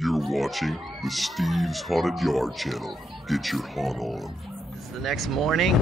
You're watching the Steve's Haunted Yard channel. Get your haunt on. It's the next morning.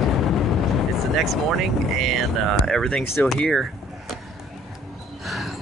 It's the next morning, and uh, everything's still here.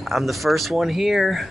I'm the first one here.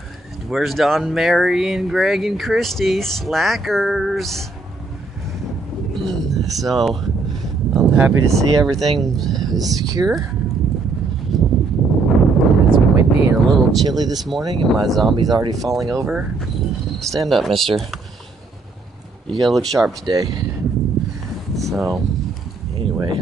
Where's Don, Mary, and Greg and Christy? Slackers. So, I'm happy to see everything is secure. It's windy and a little chilly this morning, and my zombie's already falling over. Stand up, mister. You gotta look sharp today. So, anyway,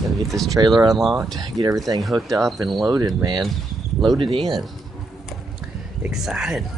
gotta get this trailer unlocked, get everything hooked up and loaded, man. Loaded in. Excited.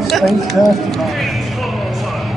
I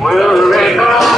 get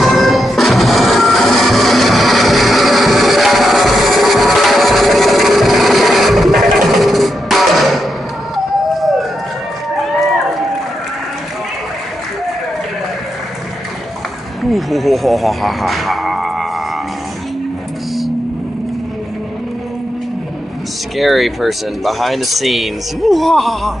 Scary person behind the scenes. All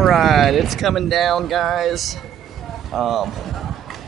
right, it's coming down, guys. Um,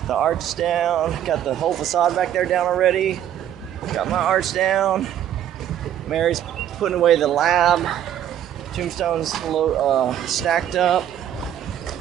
the arch down. Got the whole facade back there down already. Got my arch down. Mary's putting away the lab. Tombstones uh, stacked up.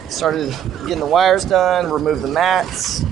Started getting the wires done. Removed the mats.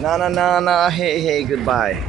Na na na na. Hey hey. Goodbye.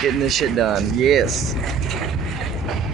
Getting this shit done. Yes.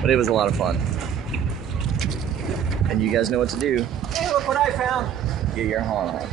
But it was a lot of fun. And you guys know what to do. Hey, look what I found. Get your horn on.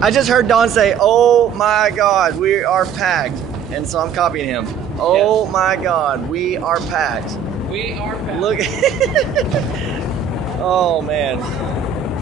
I just heard Don say, "Oh my God, we are packed," and so I'm copying him. Oh my God, we are packed. We are packed. Look. oh man,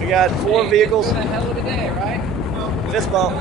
we got four Hey, vehicles. It's been a hell of a day, right? Fist bump,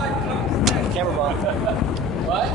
camera bump. What?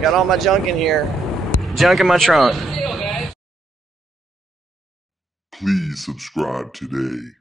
Got all my junk in here. Junk in my trunk. Please subscribe today.